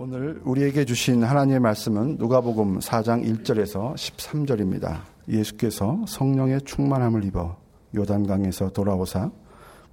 오늘 우리에게 주신 하나님의 말씀은 누가복음 4장 1절에서 13절입니다. 예수께서 성령의 충만함을 입어 요단강에서 돌아오사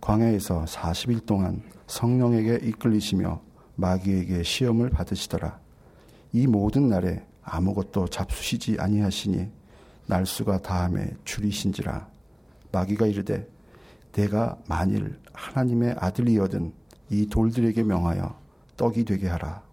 광야에서 40일 동안 성령에게 이끌리시며 마귀에게 시험을 받으시더라. 이 모든 날에 아무것도 잡수시지 아니하시니 날수가 다함에 줄이신지라. 마귀가 이르되 내가 만일 하나님의 아들이여든 이 돌들에게 명하여 떡이 되게 하라.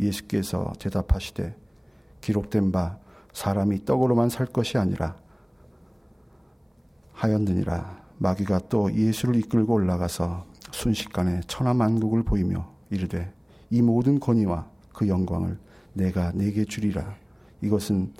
예수께서 대답하시되 기록된 바 사람이 떡으로만 살 것이 아니라 하였느니라. 마귀가 또 예수를 이끌고 올라가서 순식간에 천하만국을 보이며 이르되 이 모든 권위와 그 영광을 내가 내게 주리라. 이것은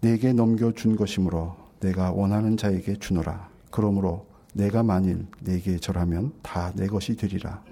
내게 넘겨준 것이므로 내가 원하는 자에게 주노라. 그러므로 내가 만일 내게 절하면 다 내 것이 되리라.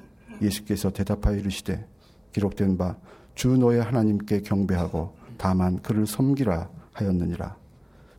예수께서 대답하여 이르시되 기록된 바 주 너의 하나님께 경배하고 다만 그를 섬기라 하였느니라.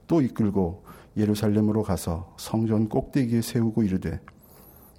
또 이끌고 예루살렘으로 가서 성전 꼭대기에 세우고 이르되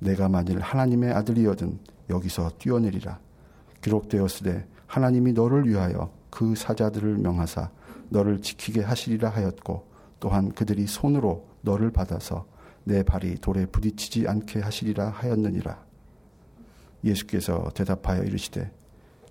내가 만일 하나님의 아들이여든 여기서 뛰어내리라. 기록되었으되 하나님이 너를 위하여 그 사자들을 명하사 너를 지키게 하시리라 하였고 또한 그들이 손으로 너를 받아서 내 발이 돌에 부딪히지 않게 하시리라 하였느니라. 예수께서 대답하여 이르시되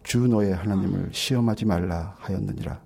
주 너의 하나님을 시험하지 말라 하였느니라.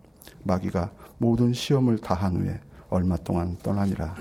마귀가 모든 시험을 다한 후에 얼마 동안 떠나니라.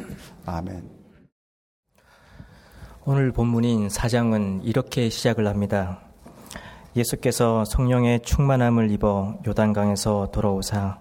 아멘. 오늘 본문인 사장은 이렇게 시작을 합니다. 예수께서 성령의 충만함을 입어 요단강에서 돌아오사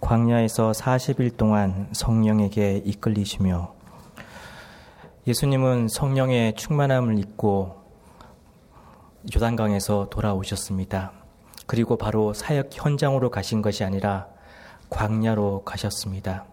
광야에서 40일 동안 성령에게 이끌리시며 예수님은 성령의 충만함을 입고 요단강에서 돌아오셨습니다. 그리고 바로 사역 현장으로 가신 것이 아니라 광야로 가셨습니다.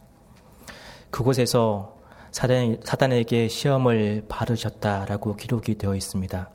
그곳에서 사단, 에게 시험을 받으셨다라고 기록이 되어 있습니다.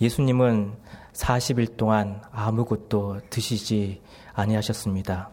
예수님은 40일 동안 아무것도 드시지 아니하셨습니다.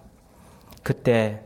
그때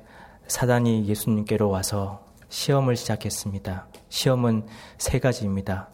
사단이 예수님께로 와서 시험을 시작했습니다. 시험은 세 가지입니다.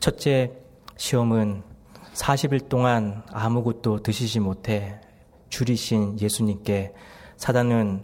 첫째 시험은 40일 동안 아무것도 드시지 못해 줄이신 예수님께 사단은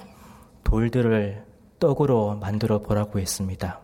돌들을 떡으로 만들어 보라고 했습니다.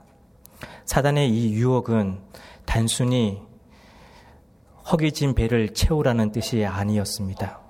사단의 이 유혹은 단순히 허기진 배를 채우라는 뜻이 아니었습니다.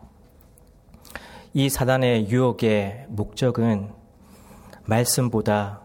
이 사단의 유혹의 목적은 말씀보다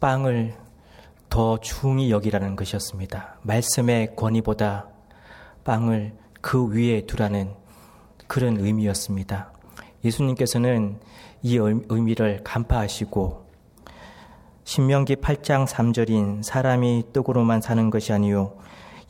빵을 더 중히 여기라는 것이었습니다. 말씀의 권위보다 빵을 그 위에 두라는 그런 의미였습니다. 예수님께서는 이 의미를 간파하시고 신명기 8장 3절인 사람이 떡으로만 사는 것이 아니요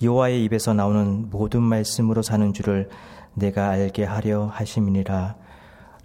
여호와의 입에서 나오는 모든 말씀으로 사는 줄을 내가 알게 하려 하심이니라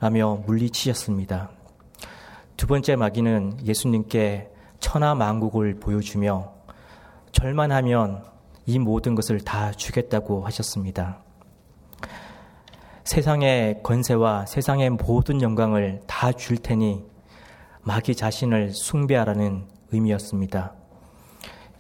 라며 물리치셨습니다. 두 번째 마귀는 예수님께 천하 만국을 보여주며 절만하면 이 모든 것을 다 주겠다고 하셨습니다. 세상의 권세와 세상의 모든 영광을 다 줄 테니 마귀 자신을 숭배하라는 의미였습니다.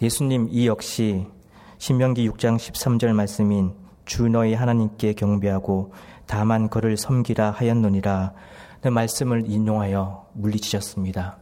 예수님 이 역시 신명기 6장 13절 말씀인 주 너희 하나님께 경배하고 다만 그를 섬기라 하였노니라 는 말씀을 인용하여 물리치셨습니다.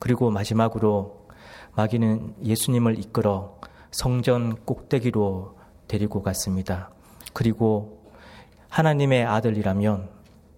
그리고 마지막으로 마귀는 예수님을 이끌어 성전 꼭대기로 데리고 갔습니다. 그리고 하나님의 아들이라면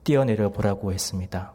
뛰어내려 보라고 했습니다.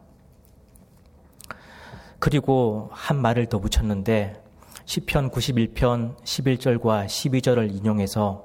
그리고 한 말을 더 붙였는데 시편 91편 11절과 12절을 인용해서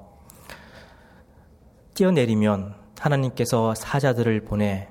뛰어내리면 하나님께서 사자들을 보내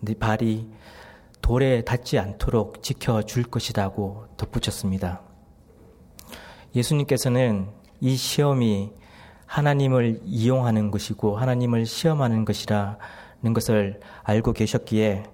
네 발이 돌에 닿지 않도록 지켜 줄 것이라고 덧붙였습니다. 예수님께서는 이 시험이 하나님을 이용하는 것이고 하나님을 시험하는 것이라는 것을 알고 계셨기에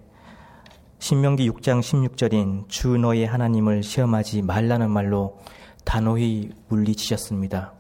신명기 6장 16절인 주 너의 하나님을 시험하지 말라는 말로 단호히 물리치셨습니다.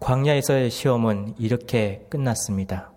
광야에서의 시험은 이렇게 끝났습니다.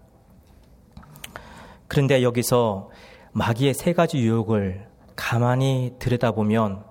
그런데 여기서 마귀의 세 가지 유혹을 가만히 들여다보면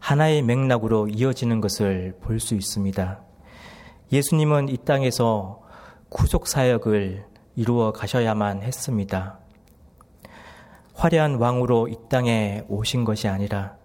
하나의 맥락으로 이어지는 것을 볼 수 있습니다. 예수님은 이 땅에서 구속 사역을 이루어 가셔야만 했습니다. 화려한 왕으로 이 땅에 오신 것이 아니라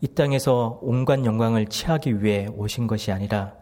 이 땅에서 온갖 영광을 취하기 위해 오신 것이 아니라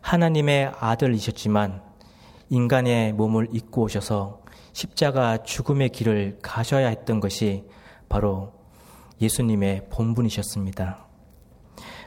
하나님의 아들이셨지만 인간의 몸을 입고 오셔서 십자가 죽음의 길을 가셔야 했던 것이 바로 예수님의 본분이셨습니다.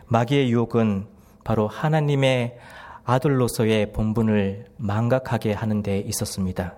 마귀의 유혹은 바로 하나님의 아들로서의 본분을 망각하게 하는 데 있었습니다.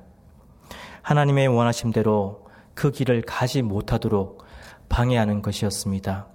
하나님의 원하심대로 그 길을 가지 못하도록 방해하는 것이었습니다.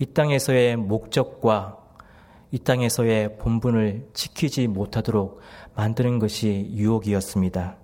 이 땅에서의 목적과 이 땅에서의 본분을 지키지 못하도록 만드는 것이 유혹이었습니다.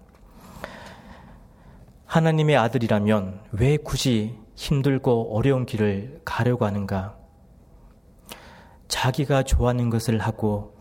하나님의 아들이라면 왜 굳이 힘들고 어려운 길을 가려고 하는가? 자기가 좋아하는 것을 하고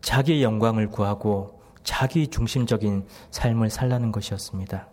자기의 영광을 구하고 자기 중심적인 삶을 살라는 것이었습니다.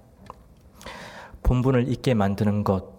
본분을 잊게 만드는 것,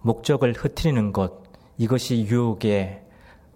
목적을 흐트리는 것, 이것이 유혹의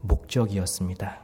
목적이었습니다.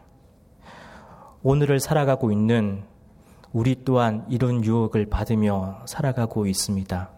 오늘을 살아가고 있는 우리 또한 이런 유혹을 받으며 살아가고 있습니다.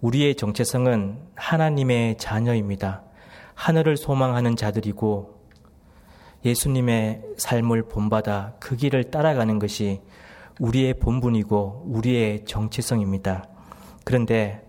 우리의 정체성은 하나님의 자녀입니다. 하늘을 소망하는 자들이고 예수님의 삶을 본받아 그 길을 따라가는 것이 우리의 본분이고 우리의 정체성입니다. 그런데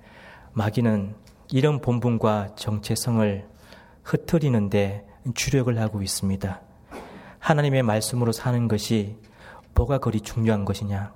마귀는 이런 본분과 정체성을 흩트리는데 주력을 하고 있습니다. 하나님의 말씀으로 사는 것이 뭐가 그리 중요한 것이냐?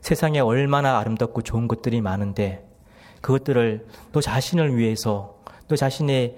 세상에 얼마나 아름답고 좋은 것들이 많은데 그것들을 너 자신을 위해서 너 자신의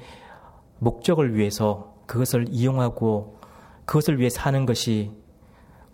목적을 위해서 그것을 이용하고 그것을 위해 사는 것이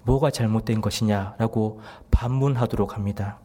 뭐가 잘못된 것이냐라고 반문하도록 합니다.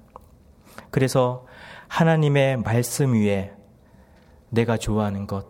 그래서 하나님의 말씀 위에 내가 좋아하는 것,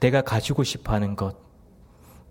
내가 가지고 싶어 하는 것,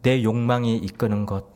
내 욕망이 이끄는 것,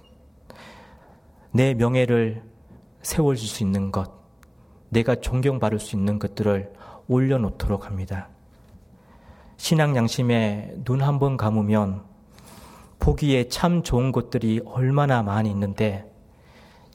내 명예를 세워줄 수 있는 것, 내가 존경받을 수 있는 것들을 올려놓도록 합니다. 신앙 양심에 눈 한 번 감으면 보기에 참 좋은 것들이 얼마나 많이 있는데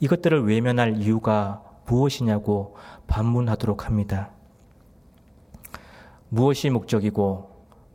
이것들을 외면할 이유가 무엇이냐고 반문하도록 합니다. 무엇이 목적이고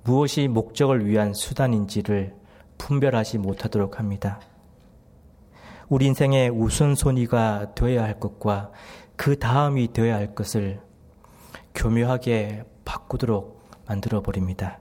무엇이 목적을 위한 수단인지를 분별하지 못하도록 합니다. 우리 인생의 우선순위가 되어야 할 것과 그 다음이 되어야 할 것을 교묘하게 바꾸도록 만들어 버립니다.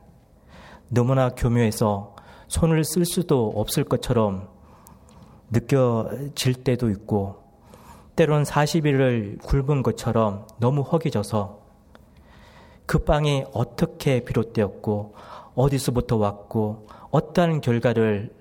너무나 교묘해서 손을 쓸 수도 없을 것처럼 느껴질 때도 있고 때론 40일을 굶은 것처럼 너무 허기져서 그 빵이 어떻게 비롯되었고 어디서부터 왔고 어떠한 결과를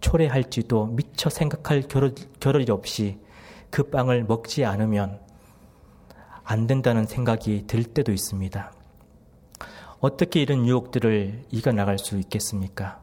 초래할지도 미처 생각할 겨를, 겨를이 없이 그 빵을 먹지 않으면 안 된다는 생각이 들 때도 있습니다. 어떻게 이런 유혹들을 이겨나갈 수 있겠습니까?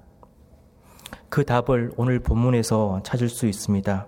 그 답을 오늘 본문에서 찾을 수 있습니다.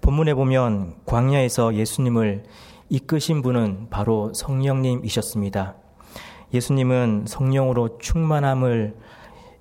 본문에 보면 광야에서 예수님을 이끄신 분은 바로 성령님이셨습니다. 예수님은 성령으로 충만함을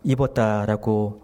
입었다라고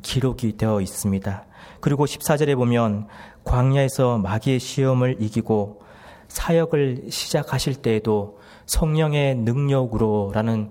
기록이 되어 있습니다. 그리고 14절에 보면 광야에서 마귀의 시험을 이기고 사역을 시작하실 때에도 성령의 능력으로라는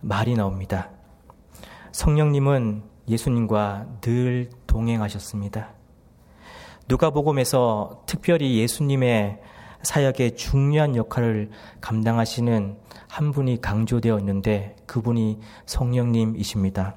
말이 나옵니다. 성령님은 예수님과 늘 동행하셨습니다. 누가복음에서 특별히 예수님의 사역에 중요한 역할을 감당하시는 한 분이 강조되어 있는데 그분이 성령님이십니다.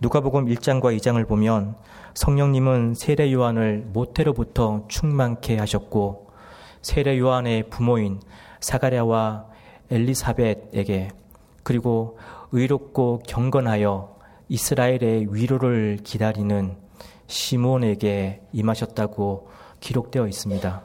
누가복음 1장과 2장을 보면 성령님은 세례 요한을 모태로부터 충만케 하셨고 세례 요한의 부모인 사가랴와 엘리사벳에게 그리고 의롭고 경건하여 이스라엘의 위로를 기다리는 시몬에게 임하셨다고 기록되어 있습니다.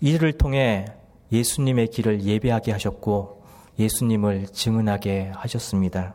이를 통해 예수님의 길을 예배하게 하셨고 예수님을 증언하게 하셨습니다.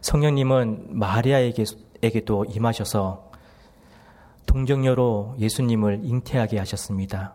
성령님은 마리아에게도 임하셔서 동정녀로 예수님을 잉태하게 하셨습니다.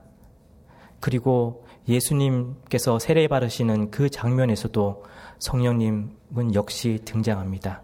그리고 예수님께서 세례 바르시는 그 장면에서도 성령님은 역시 등장합니다.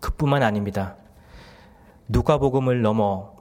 그뿐만 아닙니다. 누가복음을 넘어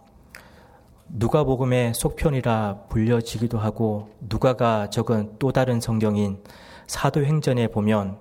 누가복음의 속편이라 불려지기도 하고 누가가 적은 또 다른 성경인 사도행전에 보면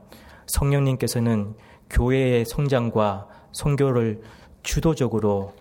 성령님께서는 교회의 성장과 성교를 주도적으로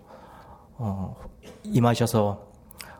어, 임하셔서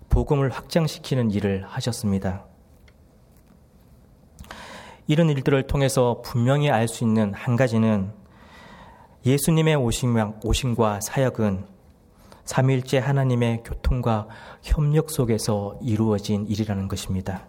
복음을 확장시키는 일을 하셨습니다. 이런 일들을 통해서 분명히 알 수 있는 한 가지는 예수님의 오심과 사역은 삼일째 하나님의 교통과 협력 속에서 이루어진 일이라는 것입니다.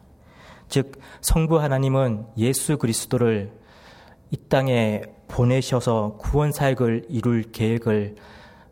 즉, 성부 하나님은 예수 그리스도를 이 땅에 보내셔서 구원 사역을 이룰 계획을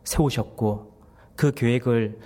세우셨고 그 계획을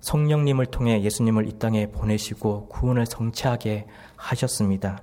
성령님을 통해 예수님을 이 땅에 보내시고 구원을 성취하게 하셨습니다.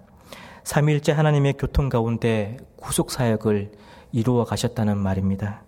삼일째 하나님의 교통 가운데 구속 사역을 이루어 가셨다는 말입니다.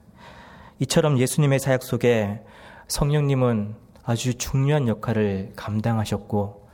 이처럼 예수님의 사역 속에 성령님은 아주 중요한 역할을 감당하셨고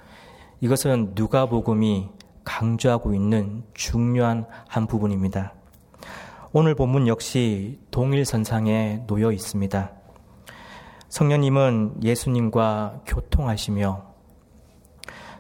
이것은 누가복음이 강조하고 있는 중요한 한 부분입니다. 오늘 본문 역시 동일 선상에 놓여 있습니다. 성령님은 예수님과 교통하시며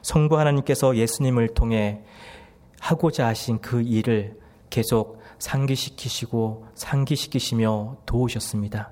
성부 하나님께서 예수님을 통해 하고자 하신 그 일을 계속 상기시키시고 상기시키시며 도우셨습니다.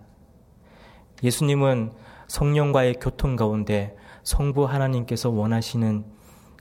예수님은 성령과의 교통 가운데 성부 하나님께서 원하시는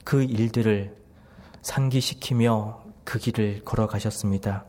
그 일들을 상기시키며 그 길을 걸어가셨습니다.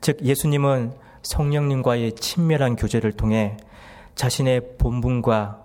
즉, 예수님은 성령님과의 친밀한 교제를 통해 자신의 본분과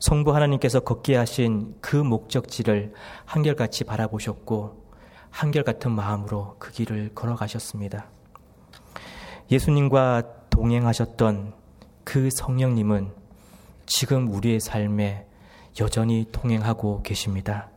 성부 하나님께서 걷게 하신 그 목적지를 한결같이 바라보셨고 한결같은 마음으로 그 길을 걸어가셨습니다. 예수님과 동행하셨던 그 성령님은 지금 우리의 삶에 여전히 동행하고 계십니다.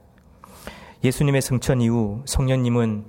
예수님의 승천 이후 성령님은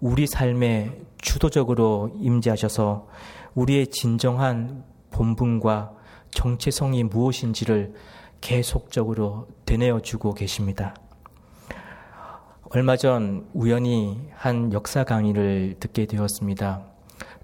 우리 삶에 주도적으로 임재하셔서 우리의 진정한 본분과 정체성이 무엇인지를 계속적으로 되뇌어 주고 계십니다. 얼마 전 우연히 한 역사 강의를 듣게 되었습니다.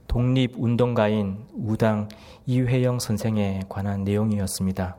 독립운동가인 우당 이회영 선생에 관한 내용이었습니다.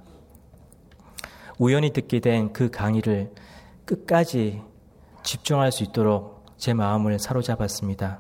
우연히 듣게 된 그 강의를 끝까지 집중할 수 있도록 제 마음을 사로잡았습니다.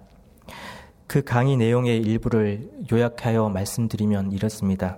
그 강의 내용의 일부를 요약하여 말씀드리면 이렇습니다.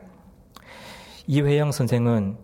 이회영 선생은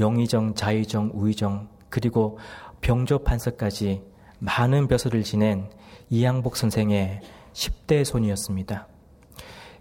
영의정, 자의정, 우의정, 그리고 병조 판서까지 많은 벼슬을 지낸 이양복 선생의 10대 손이었습니다.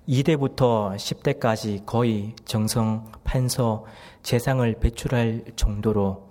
2대부터 10대까지 거의 정성, 판서, 재상을 배출할 정도로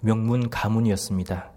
명문 가문이었습니다.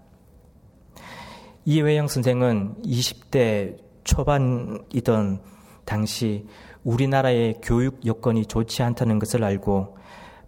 이회영 선생은 20대 초반이던 당시 우리나라의 교육 여건이 좋지 않다는 것을 알고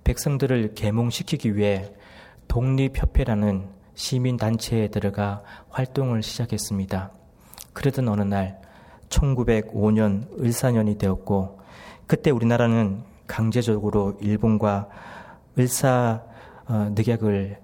백성들을 계몽시키기 위해 독립협회라는 시민단체에 들어가 활동을 시작했습니다. 그러던 어느 날 1905년 을사년이 되었고 그때 우리나라는 강제적으로 일본과 을사 어, 늑약을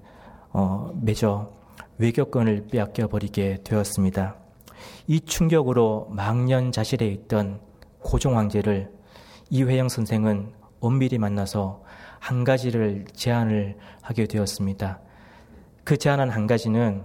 어, 맺어 외교권을 빼앗겨 버리게 되었습니다. 이 충격으로 망년자실에 있던 고종 황제를 이회영 선생은 엄밀히 만나서 한 가지를 제안을 하게 되었습니다. 그 제안한 한 가지는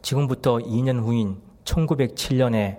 지금부터 2년 후인 1907년에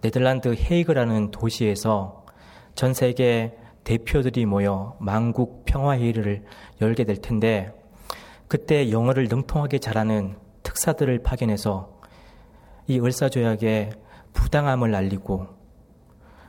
네덜란드 헤이그라는 도시에서 전 세계 대표들이 모여 만국 평화회의를 열게 될 텐데 그때 영어를 능통하게 잘하는 특사들을 파견해서 이 을사조약의 부당함을 알리고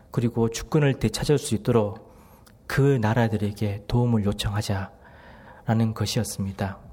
그리고 주권을 되찾을 수 있도록 그 나라들에게 도움을 요청하자라는 것이었습니다.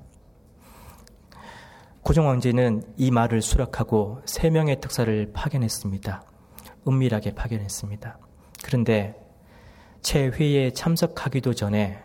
고종 황제는 이 말을 수락하고 세 명의 특사를 파견했습니다. 은밀하게 파견했습니다. 그런데 채 회의에 참석하기도 전에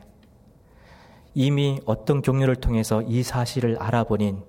이미 어떤 경로를 통해서 이 사실을 알아버린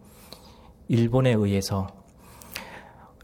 일본에 의해서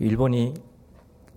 일본이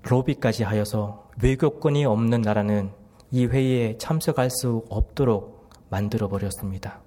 로비까지 하여서 외교권이 없는 나라는 이 회의에 참석할 수 없도록 만들어 버렸습니다.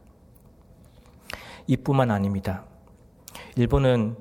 이뿐만 아닙니다. 일본은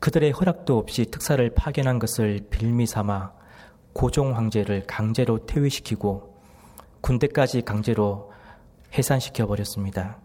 그들의 허락도 없이 특사를 파견한 것을 빌미 삼아 고종 황제를 강제로 퇴위시키고 군대까지 강제로 해산시켜 버렸습니다.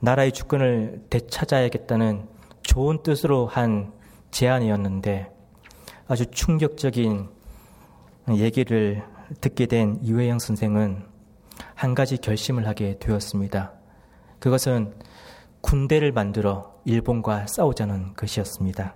나라의 주권을 되찾아야겠다는 좋은 뜻으로 한 제안이었는데 아주 충격적인 얘기를 듣게 된 이회영 선생은 한 가지 결심을 하게 되었습니다. 그것은 군대를 만들어 일본과 싸우자는 것이었습니다.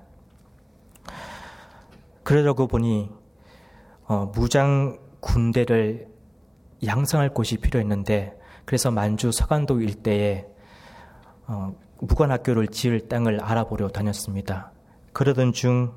그러려고 보니 어, 무장 군대를 양성할 곳이 필요했는데 그래서 만주 서간도 일대에 어, 무관학교를 지을 땅을 알아보려 다녔습니다. 그러던 중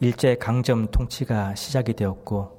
일제 강점 통치가 시작이 되었고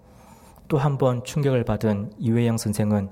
또 한 번 충격을 받은 이회영 선생은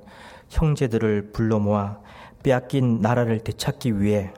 형제들을 불러 모아 빼앗긴 나라를 되찾기 위해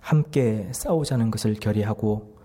함께 싸우자는 것을 결의하고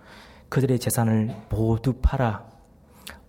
그들의 재산을 모두 팔아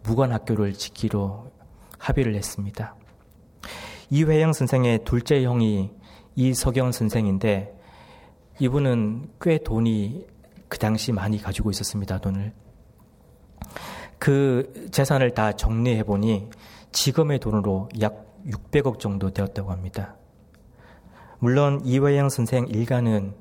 무관학교를 짓기로 합의를 했습니다. 이회영 선생의 둘째 형이 이석영 선생인데 이분은 꽤 돈이 그 당시 많이 가지고 있었습니다. 돈을. 그 재산을 다 정리해 보니 지금의 돈으로 약 600억 정도 되었다고 합니다. 물론 이회영 선생 일가는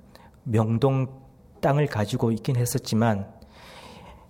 명동 땅을 가지고 있긴 했었지만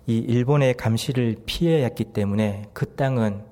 이 일본의 감시를 피해야 했기 때문에 그 땅은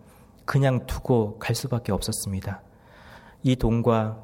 그냥 두고 갈 수밖에 없었습니다. 이 돈과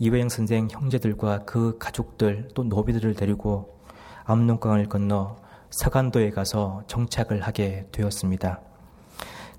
이회영 선생 형제들과 그 가족들 또 노비들을 데리고 압록강을 건너 서간도에 가서 정착을 하게 되었습니다.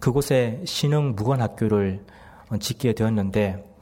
그곳에 신흥 무관학교를 짓게 되었는데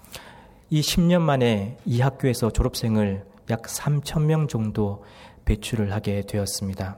이 10년 만에 이 학교에서 졸업생을 약 3천 명 정도 배출을 하게 되었습니다.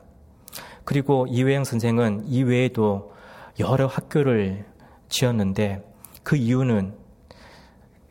그리고 이회영 선생은 이외에도 여러 학교를 지었는데 그 이유는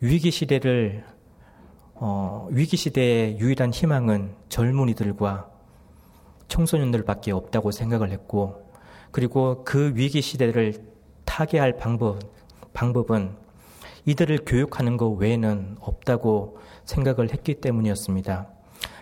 위기 시대를 어, 위기 시대의 유일한 희망은 젊은이들과 청소년들밖에 없다고 생각을 했고 그리고 그 위기 시대를 타개할 방법 방법은 이들을 교육하는 것 외에는 없다고 생각을 했기 때문이었습니다.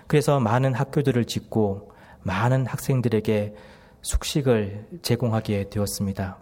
그래서 많은 학교들을 짓고 많은 학생들에게 숙식을 제공하게 되었습니다.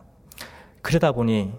그러다 보니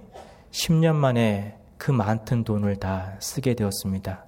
10년 만에 그 많던 돈을 다 쓰게 되었습니다.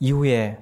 이후에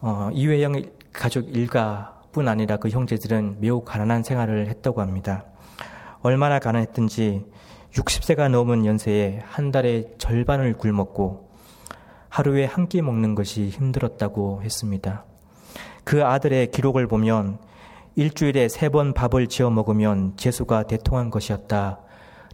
어, 이회영 가족 일가뿐 아니라 그 형제들은 매우 가난한 생활을 했다고 합니다. 얼마나 가난했든지 60세가 넘은 연세에 한 달에 절반을 굶었고 하루에 한 끼 먹는 것이 힘들었다고 했습니다. 그 아들의 기록을 보면 일주일에 세 번 밥을 지어 먹으면 재수가 대통한 것이었다.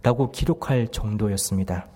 라고 기록할 정도였습니다.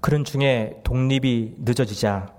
그런 중에 독립이 늦어지자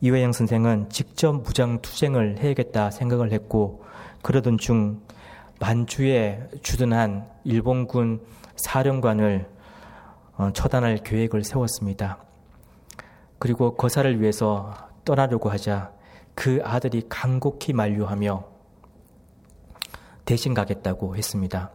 이회영 선생은 직접 무장 투쟁을 해야겠다 생각을 했고 그러던 중 만주에 주둔한 일본군 사령관을 어, 처단할 계획을 세웠습니다. 그리고 거사를 위해서 떠나려고 하자 그 아들이 간곡히 만류하며 대신 가겠다고 했습니다.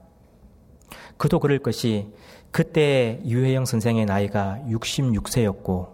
그도 그럴 것이 그때 유혜영 선생의 나이가 66세였고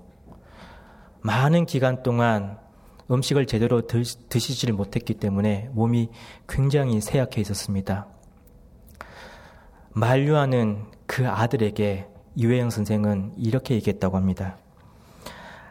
많은 기간 동안 음식을 제대로 드시지를 못했기 때문에 몸이 굉장히 쇠약해 있었습니다. 만류하는 그 아들에게 유혜영 선생은 이렇게 얘기했다고 합니다.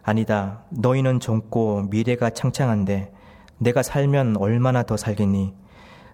아니다. 너희는 젊고 미래가 창창한데 내가 살면 얼마나 더 살겠니?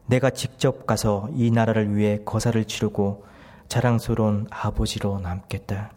내가 직접 가서 이 나라를 위해 거사를 치르고 자랑스러운 아버지로 남겠다.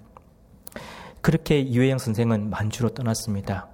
그렇게 이회영 선생은 만주로 떠났습니다.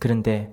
그런데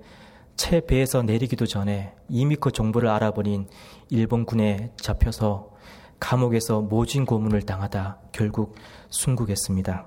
채 배에서 내리기도 전에 이미 그 정보를 알아버린 일본군에 잡혀서 감옥에서 모진 고문을 당하다 결국 순국했습니다.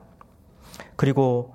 그리고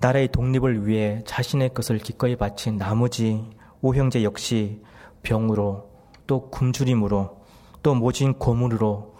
나라의 독립을 위해 자신의 것을 기꺼이 바친 나머지 오형제 역시 병으로 또 굶주림으로 또 모진 고문으로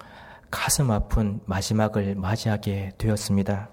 가슴 아픈 마지막을 맞이하게 되었습니다.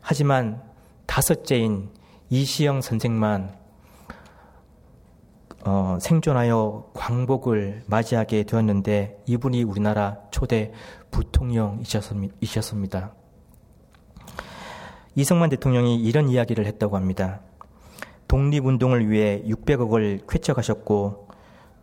하지만 다섯째인 이시영 선생만 어, 생존하여 광복을 맞이하게 되었는데 이분이 우리나라 초대 부통령이셨습니다. 이승만 대통령이 이런 이야기를 했다고 합니다. 독립운동을 위해 600억을 쾌척하셨고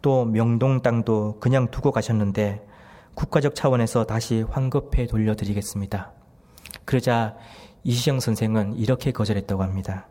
또 명동 땅도 그냥 두고 가셨는데 국가적 차원에서 다시 환급해 돌려드리겠습니다. 그러자 이시영 선생은 이렇게 거절했다고 합니다.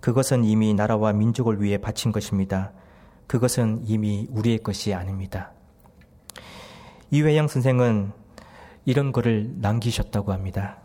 그것은 이미 나라와 민족을 위해 바친 것입니다. 그것은 이미 우리의 것이 아닙니다. 이회영 선생은 이런 글을 남기셨다고 합니다.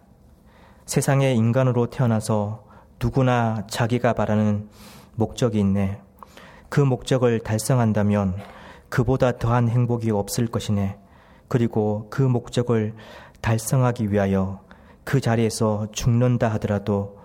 세상에 인간으로 태어나서 누구나 자기가 바라는 목적이 있네. 그 목적을 달성한다면 그보다 더한 행복이 없을 것이네. 그리고 그 목적을 달성하기 위하여 그 자리에서 죽는다 하더라도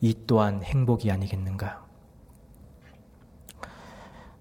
이 또한 행복이 아니겠는가.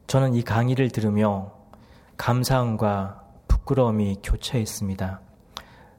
저는 이 강의를 들으며 감사함과 부끄러움이 교차했습니다.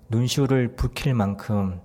눈시울을 붉힐 만큼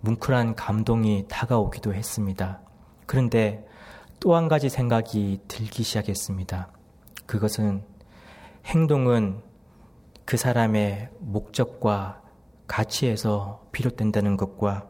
뭉클한 감동이 다가오기도 했습니다. 그런데 또 한 가지 생각이 들기 시작했습니다. 그것은 행동은 그 사람의 목적과 가치에서 비롯된다는 것과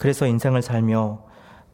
그래서 인생을 살며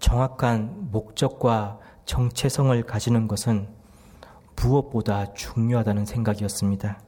정확한 목적과 정체성을 가지는 것은 무엇보다 중요하다는 생각이었습니다.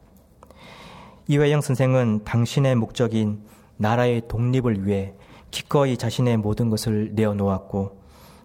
이회영 선생은 당신의 목적인 나라의 독립을 위해 기꺼이 자신의 모든 것을 내어놓았고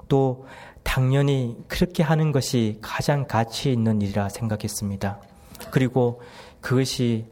또 당연히 그렇게 하는 것이 가장 가치 있는 일이라 생각했습니다. 그리고 그것이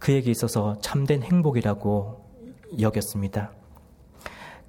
그에게 있어서 참된 행복이라고 여겼습니다.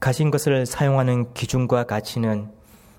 가진 것을 사용하는 기준과 가치는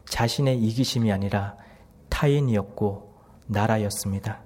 자신의 이기심이 아니라 타인이었고 나라였습니다.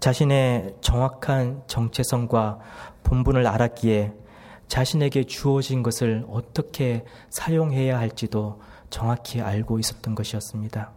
자신의 정확한 정체성과 본분을 알았기에 자신에게 주어진 것을 어떻게 사용해야 할지도 정확히 알고 있었던 것이었습니다.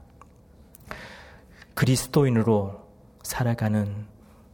그리스도인으로 살아가는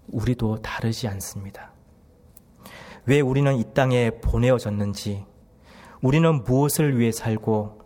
우리도 다르지 않습니다. 왜 우리는 이 땅에 보내어졌는지, 우리는 무엇을 위해 살고,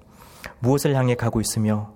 무엇을 향해 가고 있으며,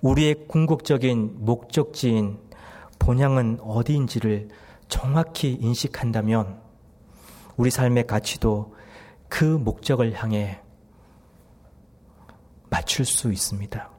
우리의 궁극적인 목적지인 본향은 어디인지를 정확히 인식한다면, 우리 삶의 가치도 그 목적을 향해 맞출 수 있습니다.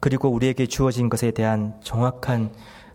그리고 우리에게 주어진 것에 대한 정확한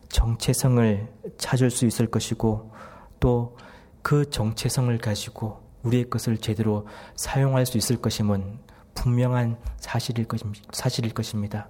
정체성을 찾을 수 있을 것이고 또 그 정체성을 가지고 우리의 것을 제대로 사용할 수 있을 것임은 분명한 사실일, 것입니다.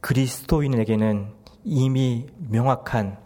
그리스도인에게는 이미 명확한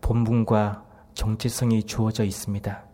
본분과 정체성이 주어져 있습니다.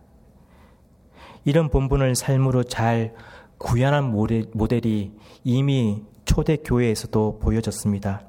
이런 본분을 삶으로 잘 구현한 모델이 이미 초대교회에서도 보여졌습니다.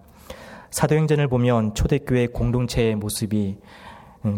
사도행전을 보면 초대교회 공동체의 모습이 음,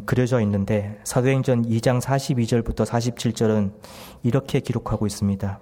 그려져 있는데 사도행전 2장 42절부터 47절은 이렇게 기록하고 있습니다.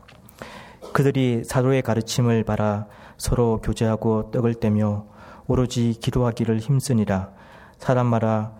그들이 사도의 가르침을 바라 서로 교제하고 떡을 떼며 오로지 기도하기를 힘쓰니라 사람마다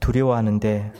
두려워하는데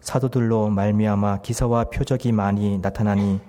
사도들로 말미암아 기사와 표적이 많이 나타나니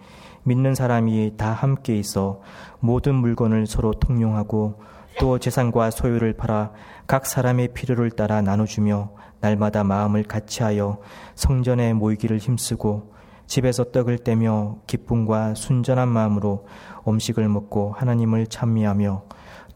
믿는 사람이 다 함께 있어 모든 물건을 서로 통용하고 또 재산과 소유를 팔아 각 사람의 필요를 따라 나눠주며 날마다 마음을 같이하여 성전에 모이기를 힘쓰고 집에서 떡을 떼며 기쁨과 순전한 마음으로 음식을 먹고 하나님을 찬미하며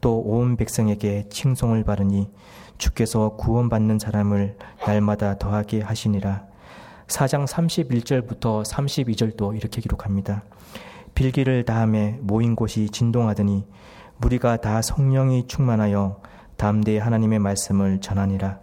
또 온 백성에게 칭송을 바르니 주께서 구원받는 사람을 날마다 더하게 하시니라. 4장 31절부터 32절도 이렇게 기록합니다. 빌기를 다음에 모인 곳이 진동하더니 무리가 다 성령이 충만하여 담대히 하나님의 말씀을 전하니라.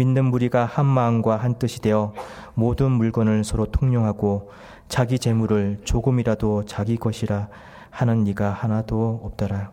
믿는 무리가 한 마음과 한 뜻이 되어 모든 물건을 서로 통용하고 자기 재물을 조금이라도 자기 것이라 하는 이가 하나도 없더라.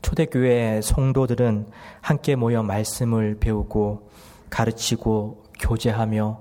초대교회 성도들은 함께 모여 말씀을 배우고 가르치고 교제하며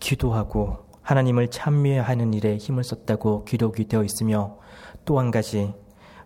기도하고 하나님을 찬미하는 일에 힘을 썼다고 기록이 되어 있으며 또 한 가지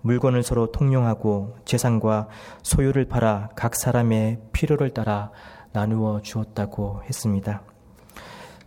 물건을 서로 통용하고 재산과 소유를 팔아 각 사람의 필요를 따라 나누어 주었다고 했습니다.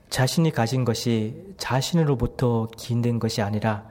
자신이 가진 것이 자신으로부터 기인된 것이 아니라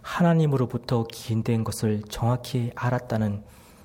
하나님으로부터 기인된 것을 정확히 알았다는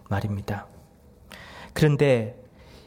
말입니다. 그런데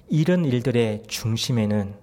이런 일들의 중심에는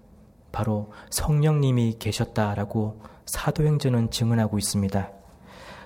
바로 성령님이 계셨다라고 사도행전은 증언하고 있습니다.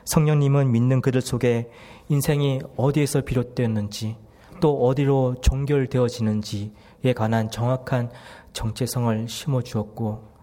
성령님은 믿는 그들 속에 인생이 어디에서 비롯되었는지 또 어디로 종결되어지는지에 관한 정확한 정체성을 심어 주었고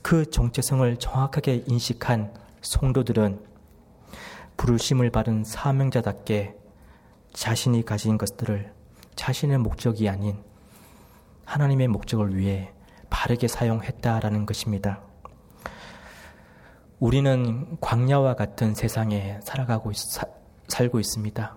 그 정체성을 정확하게 인식한 성도들은 부르심을 받은 사명자답게 자신이 가진 것들을 자신의 목적이 아닌 하나님의 목적을 위해 바르게 사용했다라는 것입니다. 우리는 광야와 같은 세상에 살아가고 있, 사, 살고 있습니다.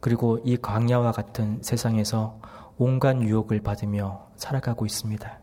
그리고 이 광야와 같은 세상에서 온갖 유혹을 받으며 살아가고 있습니다.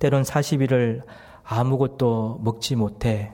때론 40일을 아무것도 먹지 못해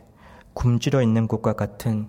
굶주려 있는 것과 같은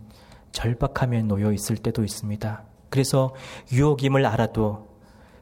절박함에 놓여 있을 때도 있습니다. 그래서 유혹임을 알아도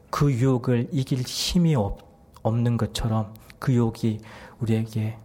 그 유혹을 이길 힘이 없, 없는 것처럼 그 유혹이 우리에게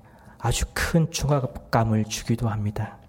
아주 큰 중압감을 주기도 합니다.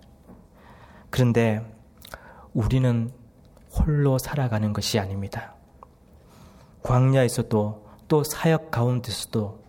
그런데 우리는 홀로 살아가는 것이 아닙니다. 광야에서도 또 사역 가운데서도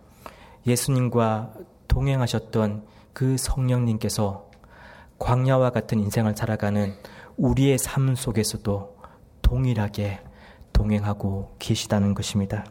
예수님과 동행하셨던 그 성령님께서 광야와 같은 인생을 살아가는 우리의 삶 속에서도 동일하게 동행하고 계시다는 것입니다.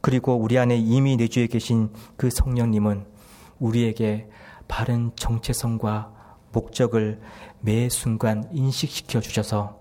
그리고 우리 안에 이미 내주에 계신 그 성령님은 우리에게 바른 정체성과 목적을 매 순간 인식시켜 주셔서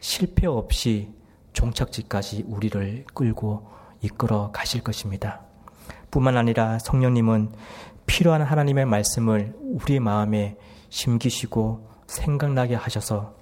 실패 없이 종착지까지 우리를 끌고 이끌어 가실 것입니다. 뿐만 아니라 성령님은 필요한 하나님의 말씀을 우리 마음에 심기시고 생각나게 하셔서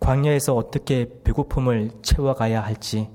광야에서 어떻게 배고픔을 채워가야 할지,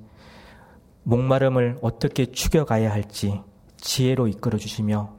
목마름을 어떻게 죽여가야 할지 지혜로 이끌어 주시며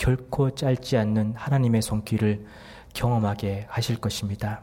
결코 짧지 않는 하나님의 손길을 경험하게 하실 것입니다.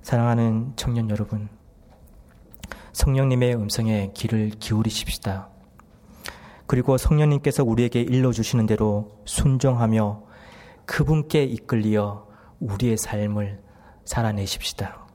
사랑하는 청년 여러분, 성령님의 음성에 귀를 기울이십시다. 그리고 성령님께서 우리에게 일러주시는 대로 순종하며 그분께 이끌리어 우리의 삶을 살아내십시다.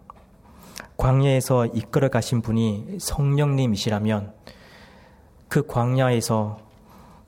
광야에서 이끌어 가신 분이 성령님이시라면 그 광야에서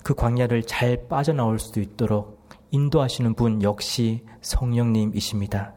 그 광야를 잘 빠져나올 수 있도록 인도하시는 분 역시 성령님이십니다.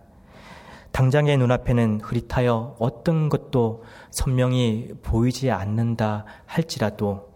당장의 눈앞에는 흐릿하여 어떤 것도 선명히 보이지 않는다 할지라도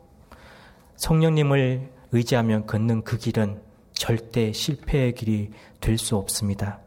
성령님을 의지하며 걷는 그 길은 절대 실패의 길이 될 수 없습니다.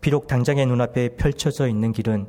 비록 당장의 눈앞에 펼쳐져 있는 길은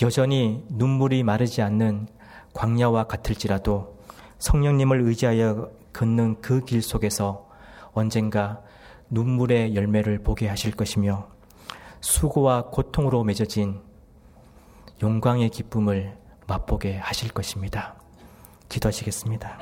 여전히 눈물이 마르지 않는 광야와 같을지라도 성령님을 의지하여 걷는 그 길 속에서 언젠가 눈물의 열매를 보게 하실 것이며 수고와 고통으로 맺어진 영광의 기쁨을 맛보게 하실 것입니다. 기도하시겠습니다.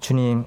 주님,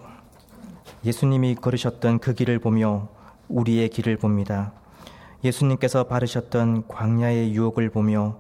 예수님이 걸으셨던 그 길을 보며 우리의 길을 봅니다. 예수님께서 바르셨던 광야의 유혹을 보며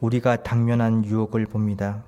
우리가 당면한 유혹을 봅니다.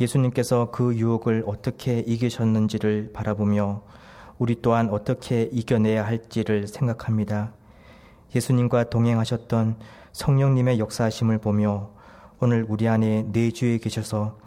예수님께서 그 유혹을 어떻게 이기셨는지를 바라보며 우리 또한 어떻게 이겨내야 할지를 생각합니다. 예수님과 동행하셨던 성령님의 역사하심을 보며 오늘 우리 안에 내주에 계셔서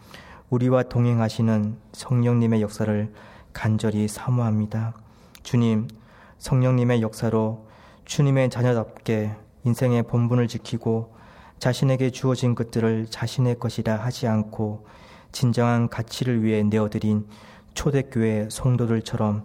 우리와 동행하시는 성령님의 역사를 간절히 사모합니다. 주님, 성령님의 역사로 주님의 자녀답게 인생의 본분을 지키고 자신에게 주어진 것들을 자신의 것이라 하지 않고 진정한 가치를 위해 내어드린 초대교회 성도들처럼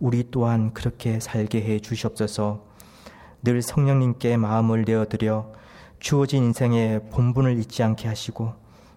우리 또한 그렇게 살게 해 주시옵소서. 늘 성령님께 마음을 내어드려 주어진 인생의 본분을 잊지 않게 하시고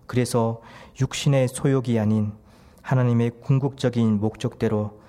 그래서 육신의 소욕이 아닌 하나님의 궁극적인 목적대로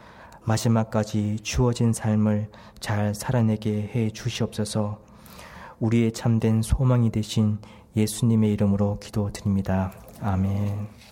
마지막까지 주어진 삶을 잘 살아내게 해 주시옵소서. 우리의 참된 소망이 되신 예수님의 이름으로 기도드립니다. 아멘.